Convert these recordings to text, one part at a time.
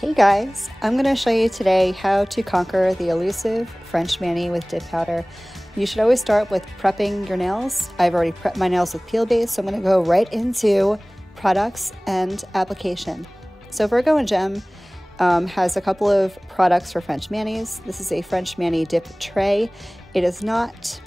Hey guys, I'm going to show you today how to conquer the elusive French mani with dip powder. You should always start with prepping your nails. I've already prepped my nails with peel base, so I'm going to go right into products and application. So Virgo and Gem um, has a couple of products for French manis. This is a French mani dip tray. It is not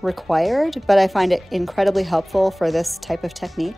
required, but I find it incredibly helpful for this type of technique.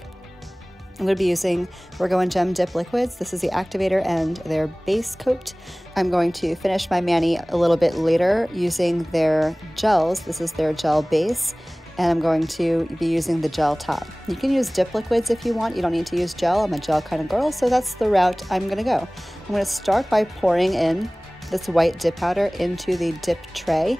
I'm going to be using Virgo and Gem Dip Liquids. This is the activator and their base coat. I'm going to finish my mani a little bit later using their gels. This is their gel base and I'm going to be using the gel top. You can use dip liquids if you want. You don't need to use gel. I'm a gel kind of girl, so that's the route I'm going to go. I'm going to start by pouring in this white dip powder into the dip tray.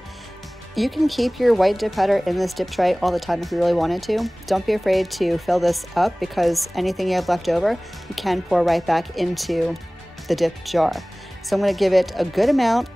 You can keep your white dip powder in this dip tray all the time if you really wanted to. Don't be afraid to fill this up because anything you have left over, you can pour right back into the dip jar. So I'm gonna give it a good amount.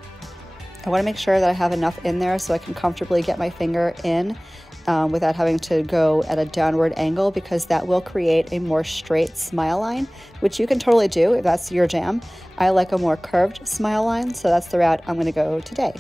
I wanna make sure that I have enough in there so I can comfortably get my finger in um, without having to go at a downward angle because that will create a more straight smile line, which you can totally do if that's your jam. I like a more curved smile line, so that's the route I'm gonna go today.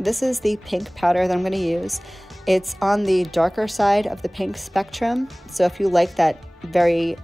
This is the pink powder that I'm going to use. It's on the darker side of the pink spectrum, so if you like that very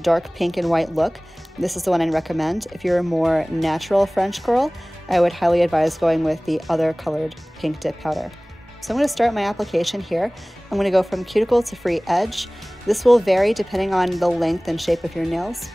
dark pink and white look, this is the one I recommend. If you're a more natural French girl, I would highly advise going with the other colored pink dip powder. So I'm going to start my application here. I'm going to go from cuticle to free edge. This will vary depending on the length and shape of your nails.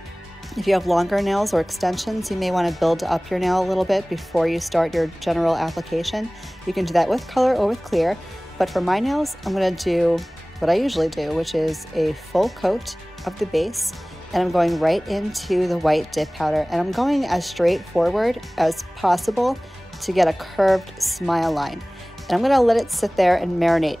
If you have longer nails or extensions, you may want to build up your nail a little bit before you start your general application. You can do that with color or with clear, but for my nails, I'm going to do what I usually do, which is a full coat of the base, and I'm going right into the white dip powder, and I'm going as straightforward as possible to get a curved smile line. And I'm going to let it sit there and marinate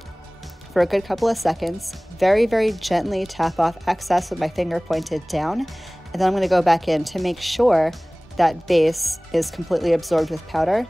for a good couple of seconds, very, very gently tap off excess with my finger pointed down, and then I'm gonna go back in to make sure that base is completely absorbed with powder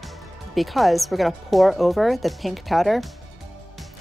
because we're gonna pour over the pink powder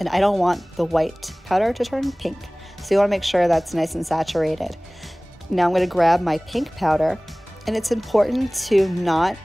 and I don't want the white powder to turn pink. So you wanna make sure that's nice and saturated. Now I'm gonna grab my pink powder and it's important to not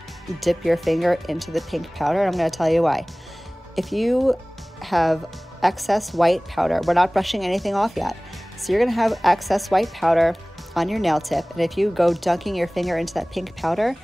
dip your finger into the pink powder. And I'm gonna tell you why. If you have excess white powder, we're not brushing anything off yet. So you're gonna have excess white powder on your nail tip. And if you go dunking your finger into that pink powder,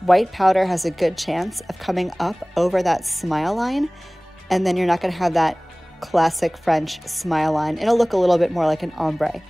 white powder has a good chance of coming up over that smile line. And then you're not gonna have that classic French smile line. It'll look a little bit more like an ombre.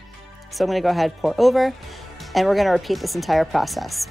So I'm gonna go ahead, pour over, and we're gonna repeat this entire process.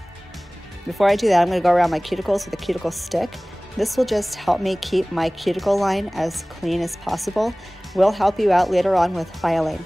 Before I do that, I'm gonna go around my cuticles with a cuticle stick. This will just help me keep my cuticle line as clean as possible. Will help you out later on with filing.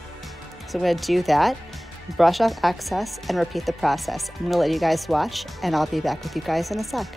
So I'm gonna do that brush off excess, and repeat the process. I'm gonna let you guys watch, and I'll be back with you guys in a sec.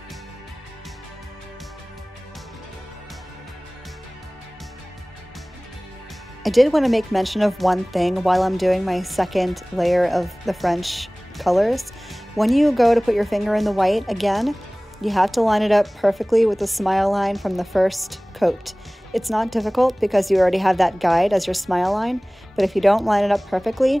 I did want to make mention of one thing while I'm doing my second layer of the French colors. When you go to put your finger in the white again, you have to line it up perfectly with the smile line from the first coat. It's not difficult because you already have that guide as your smile line, but if you don't line it up perfectly,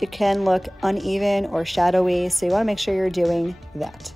it can look uneven or shadowy, so you want to make sure you're doing that.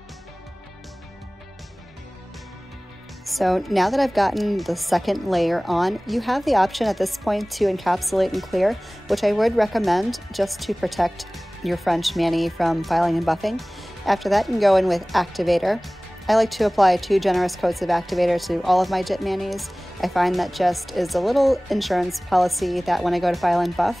So now that I've gotten the second layer on, you have the option at this point to encapsulate and clear, which I would recommend just to protect your French mani from filing and buffing. After that, you can go in with activator. I like to apply two generous coats of activator to all of my dip manis. I find that just is a little insurance policy that when I go to file and buff,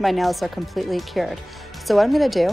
my nails are completely cured. So what I'm gonna do,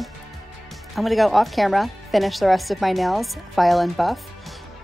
I'm gonna go off camera, finish the rest of my nails, file and buff,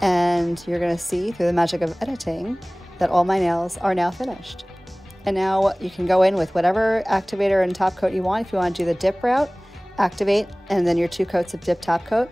and you're gonna see through the magic of editing that all my nails are now finished. And now you can go in with whatever activator and top coat you want. If you wanna do the dip route, activate, and then your two coats of dip top coat.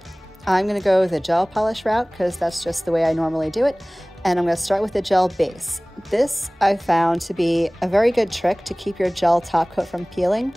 I'm going to go the gel polish route because that's just the way I normally do it. And I'm going to start with the gel base. This I found to be a very good trick to keep your gel top coat from peeling.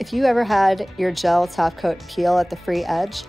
If you ever had your gel top coat peel at the free edge,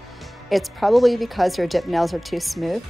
it's probably because your dip nails are too smooth.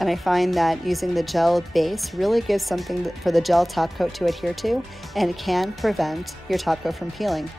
And I find that using the gel base really gives something for the gel top coat to adhere to and can prevent your top coat from peeling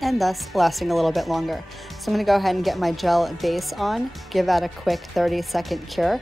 and thus lasting a little bit longer. So I'm gonna go ahead and get my gel base on, give that a quick 30 second cure,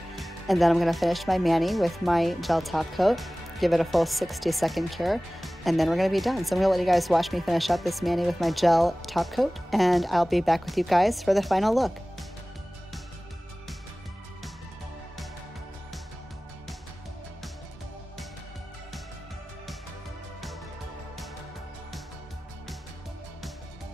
and then I'm gonna finish my mani with my gel top coat, give it a full 60 second cure, and then we're gonna be done. So I'm gonna let you guys watch me finish up this mani with my gel top coat, and I'll be back with you guys for the final look.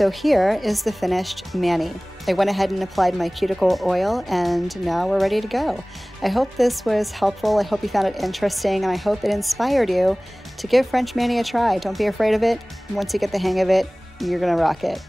So here is the finished mani. I went ahead and applied my cuticle oil and now we're ready to go. I hope this was helpful. I hope you found it interesting and I hope it inspired you to give French mani a try. Don't be afraid of it. Once you get the hang of it, you're gonna rock it.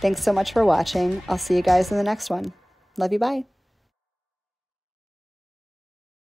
Thanks so much for watching. I'll see you guys in the next one. Love you, bye.